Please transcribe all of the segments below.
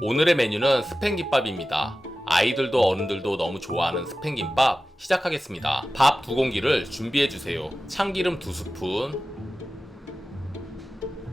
오늘의 메뉴는 스팸 김밥입니다. 아이들도 어른들도 너무 좋아하는 스팸 김밥 시작하겠습니다. 밥 두 공기를 준비해 주세요. 참기름 두 스푼,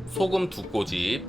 소금 두 꼬집,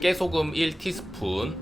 깨소금 1티스푼,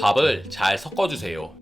밥을 잘 섞어주세요.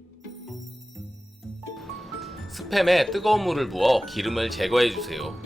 스팸에 뜨거운 물을 부어 기름을 제거해 주세요.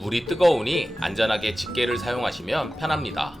물이 뜨거우니 안전하게 집게를 사용하시면 편합니다.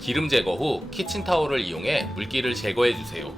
기름 제거 후 키친타올을 이용해 물기를 제거해 주세요.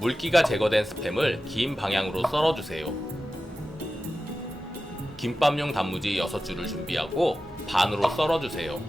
물기가 제거된 스팸을 긴 방향으로 썰어 주세요. 김밥용 단무지 6줄을 준비하고 반으로 썰어 주세요.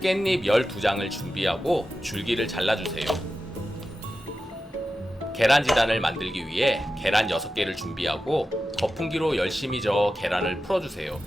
깻잎 12장을 준비하고 줄기를 잘라 주세요. 계란 지단을 만들기 위해 계란 6개를 준비하고 거품기로 열심히 저어 계란을 풀어주세요.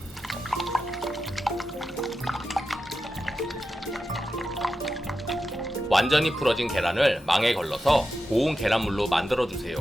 완전히 풀어진 계란을 망에 걸러서 고운 계란물로 만들어주세요.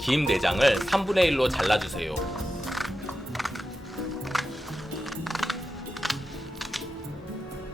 김 내장을 3분의 1로 잘라주세요.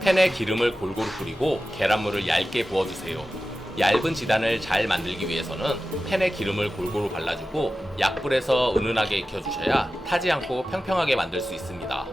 팬에 기름을 골고루 뿌리고 계란물을 얇게 부어주세요. 얇은 지단을 잘 만들기 위해서는 팬에 기름을 골고루 발라주고 약불에서 은은하게 익혀주셔야 타지 않고 평평하게 만들 수 있습니다.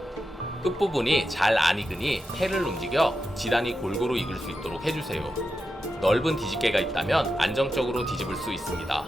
끝부분이 잘 안 익으니 팬을 움직여 지단이 골고루 익을 수 있도록 해주세요. 넓은 뒤집개가 있다면 안정적으로 뒤집을 수 있습니다.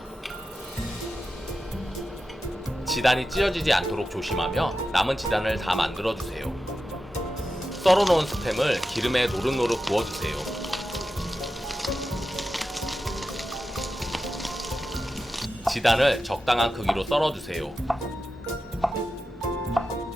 지단이 찢어지지 않도록 조심하며 남은 지단을 다 만들어주세요. 썰어놓은 스팸을 기름에 노릇노릇 구워주세요. 지단을 적당한 크기로 썰어주세요.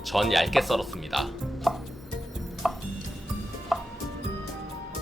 전 얇게 썰었습니다.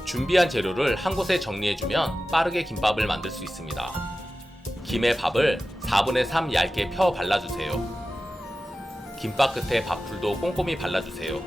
준비한 재료를 한 곳에 정리해주면 빠르게 김밥을 만들 수 있습니다. 김에 밥을 4분의 3 얇게 펴 발라주세요. 김밥 끝에 밥풀도 꼼꼼히 발라주세요.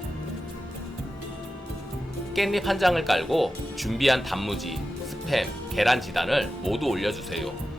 깻잎 한 장을 깔고 준비한 단무지, 스팸, 계란 지단을 모두 올려주세요.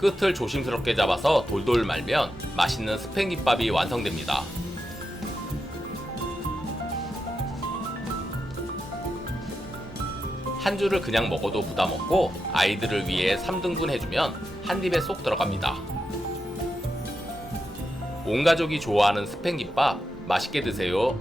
끝을 조심스럽게 잡아서 돌돌 말면 맛있는 스팸 김밥이 완성됩니다. 한 줄을 그냥 먹어도 부담 없고 아이들을 위해 3등분 해주면 한 입에 쏙 들어갑니다. 온 가족이 좋아하는 스팸 김밥 맛있게 드세요.